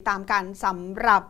ตามกันสำหรับ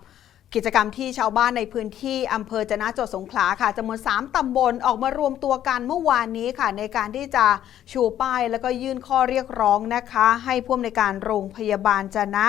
กิจกรรมที่ชาวบ้านในพื้นที่อำเภอจนะจังหวัดสงขลาค่ะจำนวน 3 ตำบลออกมารวมตัวกันเมื่อวานนี้ค่ะ ในการที่จะชูป้ายแล้วก็ยื่นข้อเรียกร้องนะคะ ให้ผู้อำนวยการโรงพยาบาลจนะ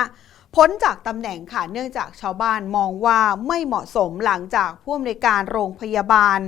พ้นจากตำแหน่งค่ะเนื่องจากชาวบ้านมองว่าไม่เหมาะสมหลังจากผู้อำนวยการโรงพยาบาล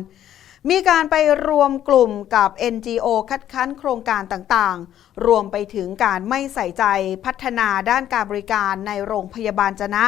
มีการไปรวมกลุ่มกับ NGO คัดค้านโครงการต่างๆ รวมไปถึงการไม่ใส่ใจพัฒนาด้านการบริการในโรงพยาบาลจนะ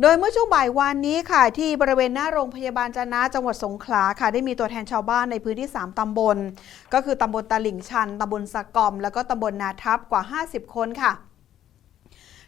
โดยเมื่อช่วงบ่ายวานนี้ค่ะ ที่บริเวณหน้าโรงพยาบาลจนะจังหวัดสงขลาค่ะ ได้มีตัวแทนชาวบ้านในพื้นที่ 3 ตำบล ก็คือตำบลตลิ่งชันตำบลสะกอม แล้วก็ตำบลนาทับกว่า 50 คนค่ะ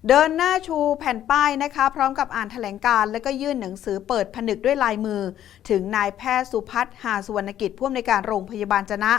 เดินหน้าชูแผ่นป้ายนะคะ พร้อมกับอ่านแถลงการ และก็ยื่นหนังสือเปิดผนึกด้วยลายมือ ถึงนายแพทย์สุพัฒน์หาสุวรรณกิจผู้อำนวยการโรงพยาบาลจนะ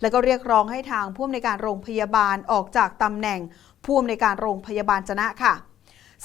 แล้วก็เรียกร้องให้ทางผู้อำนวยการโรงพยาบาลออกจากตำแหน่งผู้อำนวยการโรงพยาบาลจนะค่ะ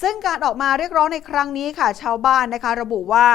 ซึ่งการออกมาเรียกร้องในครั้งนี้ค่ะ ชาวบ้านนะคะ ระบุว่า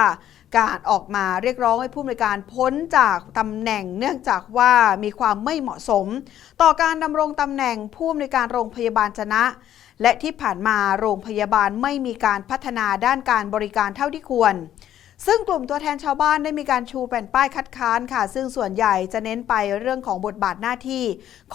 การออกมาเรียกร้องให้ผู้อำนวยการพ้นจากตำแหน่ง เนื่องจากว่ามีความไม่เหมาะสม ต่อการดำรงตำแหน่งผู้อำนวยการโรงพยาบาลจนะ และที่ผ่านมาโรงพยาบาลไม่มีการพัฒนาด้านการบริการเท่าที่ควร ซึ่งกลุ่มตัวแทนชาวบ้านได้มีการชูแผ่นป้ายคัดค้านค่ะ ซึ่งส่วนใหญ่จะเน้นไปเรื่องของบทบาทหน้าที่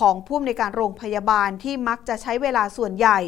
ของผู้อำนวยการโรงพยาบาลที่มักจะใช้เวลาส่วนใหญ่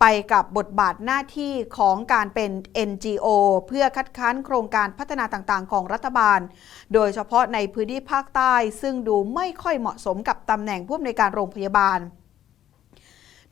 ไปกับบทบาทหน้าที่ของการเป็น NGO เพื่อคัดค้านโครงการพัฒนาต่างๆ ของรัฐบาล โดยเฉพาะในพื้นที่ภาคใต้ ซึ่งดูไม่ค่อยเหมาะสมกับตำแหน่งผู้อำนวยการโรงพยาบาล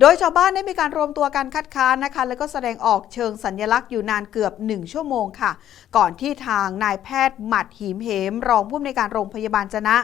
โดยชาวบ้านได้มีการรวมตัวกันคัดค้านนะคะ แล้วก็แสดงออกเชิงสัญลักษณ์อยู่นานเกือบ 1 ชั่วโมงค่ะ ก่อนที่ทางนายแพทย์หมัดหิมเหม รองผู้อำนวยการโรงพยาบาลจนะ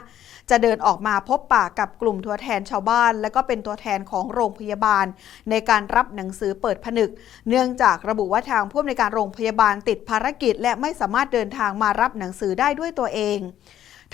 จะเดินออกมาพบปะกับกลุ่มตัวแทนชาวบ้าน และก็เป็นตัวแทนของโรงพยาบาล ในการรับหนังสือเปิดผนึก เนื่องจากระบุว่าทางผู้อำนวยการโรงพยาบาลติดภารกิจ และไม่สามารถเดินทางมารับหนังสือได้ด้วยตัวเอง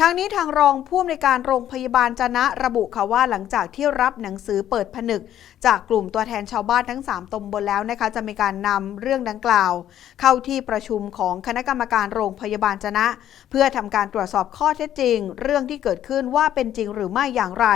ทางนี้ทางรองผู้อำนวยการโรงพยาบาลจนะระบุค่ะว่าหลังจากที่รับหนังสือเปิดผนึก จากกลุ่มตัวแทนชาวบ้านทั้ง 3ตำบลแล้วนะคะ จะมีการนำเรื่องดังกล่าว เข้าที่ประชุมของคณะกรรมการโรงพยาบาลจนะ เพื่อทำการตรวจสอบข้อเท็จจริง เรื่องที่เกิดขึ้นว่าเป็นจริงหรือไม่อย่างไร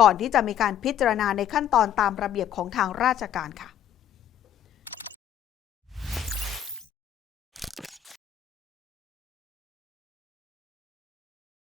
ก่อนที่จะมีการพิจารณาในขั้นตอนตามระเบียบของทางราชการค่ะ